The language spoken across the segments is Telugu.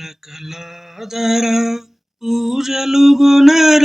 రకలాదర పూజలు గుణర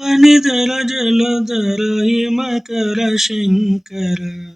ఫణిధర జలధర హిమకర శంకర.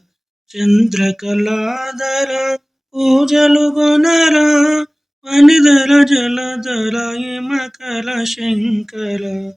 చంద్రకళాధర పూజలు గుణర ఫణిధర జలధర హిమకర శంకర.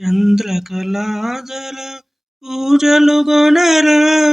చంద్రకళాధర పూజలు గుణరా.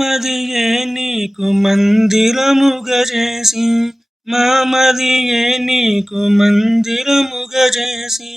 మామదియే నీకు మందిరముగ చేసి మామదియే నీకు మందిరముగ చేసి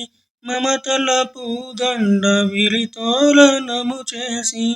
మమతల పూదండ విరితోలనము చేసి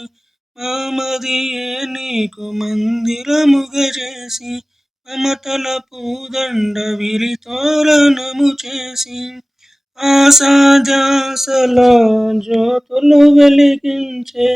మామదియే నీకు మందిరముగ చేసి మమతల పూదండ విరితోలనము చేసి ఆసాధ్యాసల జ్యోతులు వెలిగించే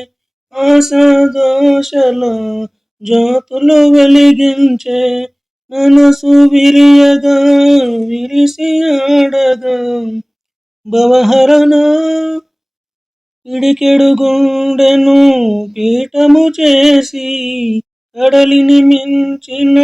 ఆశాదోషల జ్యోతులు వెలిగించే మనసు విరియగా విరిసి ఆడగా. భవహరణ పిడికెడు గుండెను పీఠము చేసి కడలిని మించిన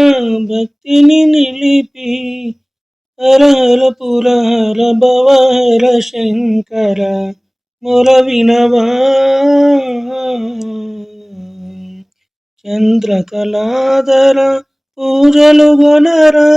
భక్తిని నిలిపి హరహర పురహర భవహర శంకర మొర వినవా చంద్రకళాధర పూజలు గొనరా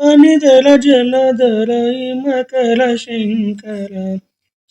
అనిధర జలధర హిమకర శంకర.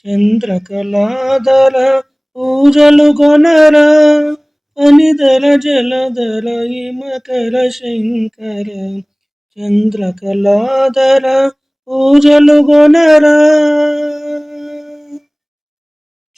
చంద్రకళాధర పూజలు గొనరా అనిధర జలధర హిమకర శంకర. చంద్రకళాధర పూజలు గొనరా.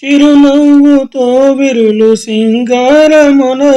చిరునవ్వుతో విరులు సింగారమునరించి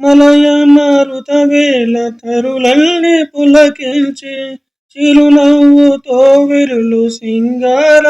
మలయ మారుత వేల తరులల్ని పులకించి చిరునవ్వుతో విరులు సింగారమునరించి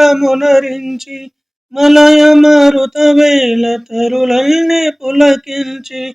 మలయ మారుత వేల తరులల్ని పులకించి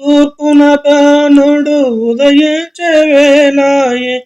తూర్పున బాణుడు ఉదయించే వేలాయే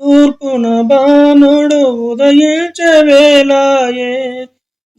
తూర్పున బాణుడు ఉదయించే వేలాయే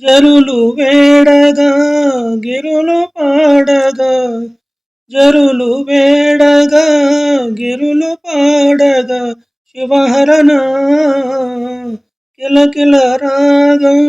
జరులు వేడగా గిరులు పాడగా. జరులు వేడగా గిరులు పాడగా. శివహరణ కిలకిల రాగం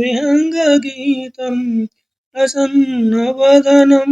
విహంగ గీతం ప్రసన్నవదనం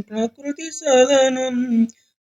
ప్రకృతి సదనం.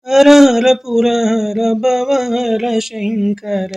హర హర భవ హర శంకర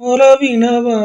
మొర వినవా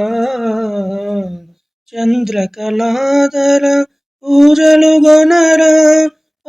చంద్రకళాధర పూజలు గొనర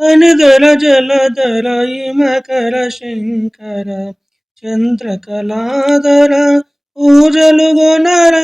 అనిధర జలధర హిమకర శంకర. చంద్రకళాధర పూజలు గొనర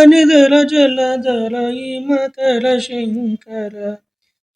అనిధర జలధర హిమకర శంకర.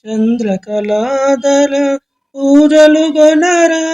చంద్రకళాధర పూజలు గొనరా.